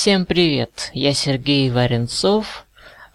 Всем привет, я Сергей Варенцов,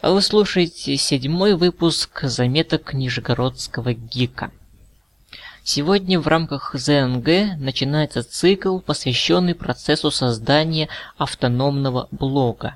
а вы слушаете седьмой выпуск заметок Нижегородского ГИКа. Сегодня в рамках ЗНГ начинается цикл, посвященный процессу создания автономного блога.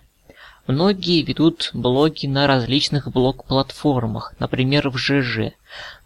Многие ведут блоги на различных блог-платформах, например, в ЖЖ,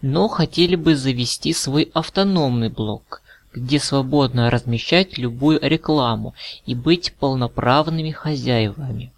но хотели бы завести свой автономный блог, где свободно размещать любую рекламу и быть полноправными хозяевами.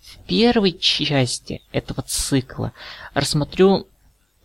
В первой части этого цикла рассмотрю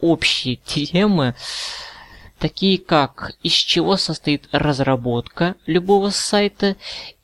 общие темы, такие как из чего состоит разработка любого сайта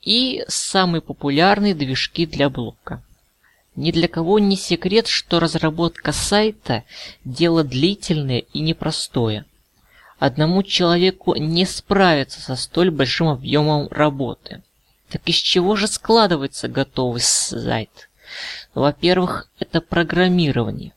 и самые популярные движки для блока. Ни для кого не секрет, что разработка сайта – дело длительное и непростое. Одному человеку не справиться со столь большим объемом работы. Так из чего же складывается готовый сайт? Во-первых, это программирование.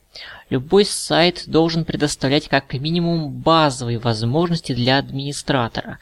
Любой сайт должен предоставлять как минимум базовые возможности для администратора,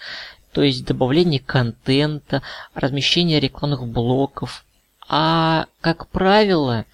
то есть добавление контента, размещение рекламных блоков. А, как правило,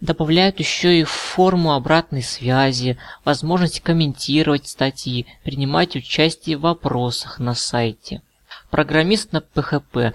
добавляют еще и форму обратной связи, возможность комментировать статьи, принимать участие в вопросах на сайте. Программист на PHP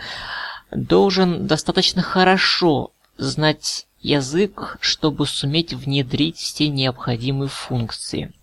должен достаточно хорошо знать язык, чтобы суметь внедрить все необходимые функции.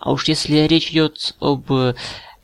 А уж если речь идет об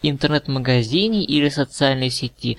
интернет-магазине или социальной сети,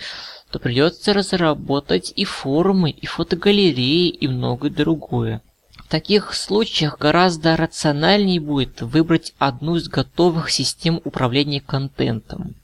то придется разработать и форумы, и фотогалереи, и многое другое. В таких случаях гораздо рациональнее будет выбрать одну из готовых систем управления контентом.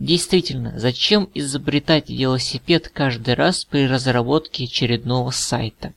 Действительно, зачем изобретать велосипед каждый раз при разработке очередного сайта?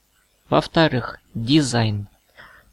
Во-вторых, дизайн.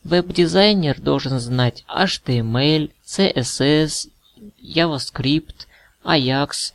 Веб-дизайнер должен знать HTML, CSS, JavaScript, Ajax,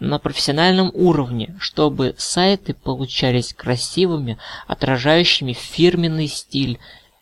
на профессиональном уровне, чтобы сайты получались красивыми, отражающими фирменный стиль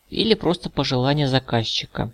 или просто пожелания заказчика.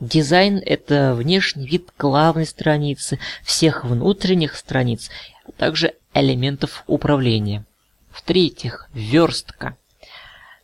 Дизайн – это внешний вид главной страницы, всех внутренних страниц, а также элементов управления. В-третьих, верстка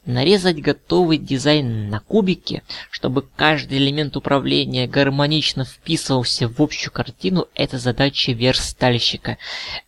нарезать готовый дизайн на кубики, чтобы каждый элемент управления гармонично вписывался в общую картину, это задача верстальщика.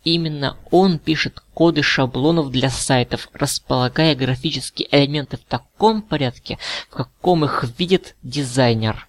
Именно он пишет коды шаблонов для сайтов, располагая графические элементы в таком порядке, в каком их видит дизайнер.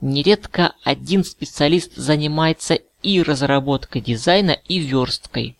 Нередко один специалист занимается и разработкой дизайна, и версткой.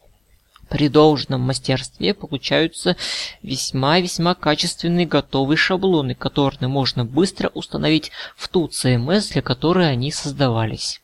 При должном мастерстве получаются весьма-весьма качественные готовые шаблоны, которые можно быстро установить в ту CMS, для которой они создавались.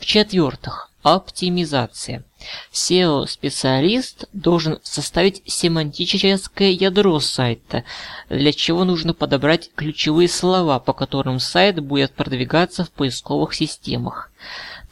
В-четвертых, оптимизация. SEO-специалист должен составить семантическое ядро сайта, для чего нужно подобрать ключевые слова, по которым сайт будет продвигаться в поисковых системах.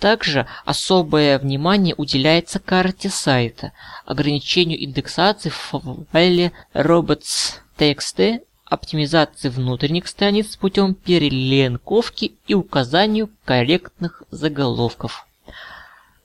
Также особое внимание уделяется карте сайта, ограничению индексации в файле robots.txt, оптимизации внутренних страниц путем переленковки и указанию корректных заголовков.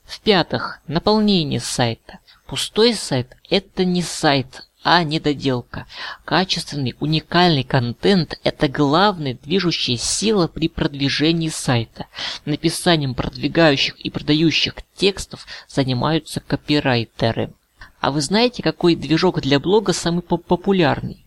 В-пятых, наполнение сайта. Пустой сайт – это не сайт, а недоделка. Качественный, уникальный контент – это главная движущая сила при продвижении сайта. Написанием продвигающих и продающих текстов занимаются копирайтеры. А вы знаете, какой движок для блога самый популярный?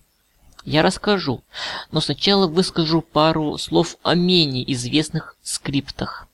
Я расскажу, но сначала выскажу пару слов о менее известных скриптах.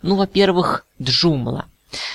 Ну, во-первых, Joomla –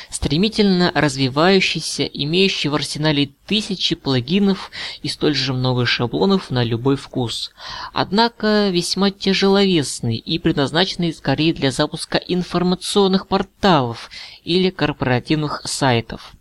стремительно развивающийся, имеющий в арсенале тысячи плагинов и столь же много шаблонов на любой вкус. Однако весьма тяжеловесный и предназначенный скорее для запуска информационных порталов или корпоративных сайтов.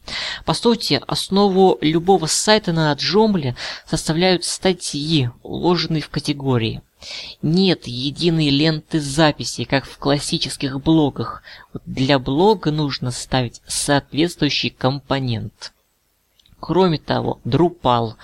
По сути, основу любого сайта на Joomla составляют статьи, уложенные в категории. Нет единой ленты записи, как в классических блогах. Для блога нужно ставить соответствующий компонент. Кроме того, Drupal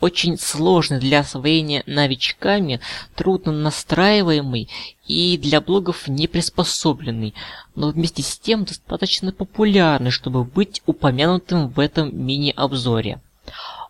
очень сложный для освоения новичками, трудно настраиваемый и для блогов не приспособленный, но вместе с тем достаточно популярный, чтобы быть упомянутым в этом мини-обзоре.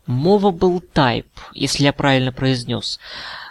Movable Type, если я правильно произнес.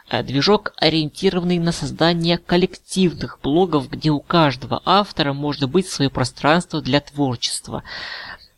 Э, движок, ориентированный на создание коллективных блогов, где у каждого автора может быть свое пространство для творчества.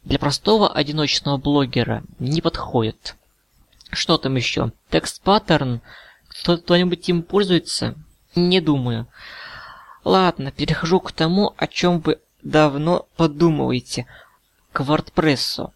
Для простого одиночного блогера не подходит. Что там еще? Текст паттерн? Кто-нибудь им пользуется? Не думаю. Ладно, перехожу к тому, о чем вы давно подумываете. К WordPress.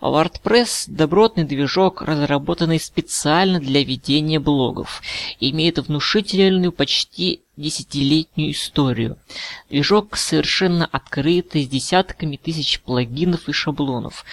WordPress – добротный движок, разработанный специально для ведения блогов, имеет внушительную почти десятилетнюю историю. Движок совершенно открытый, с десятками тысяч плагинов и шаблонов.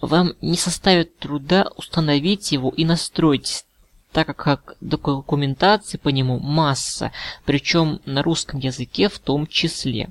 Вам не составит труда установить его и настроить так как документации по нему масса, причем на русском языке в том числе.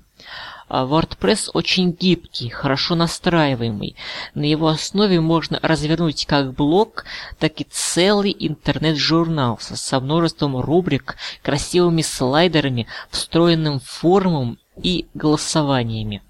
А WordPress очень гибкий, хорошо настраиваемый. На его основе можно развернуть как блог, так и целый интернет-журнал со множеством рубрик, красивыми слайдерами, встроенным формом и голосованиями.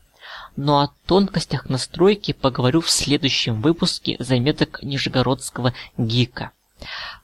Но о тонкостях настройки поговорю в следующем выпуске заметок Нижегородского гика.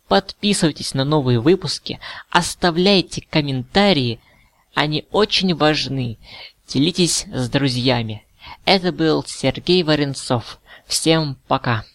Подписывайтесь на новые выпуски, оставляйте комментарии, они очень важны. Делитесь с друзьями. Это был Сергей Варенцов. Всем пока.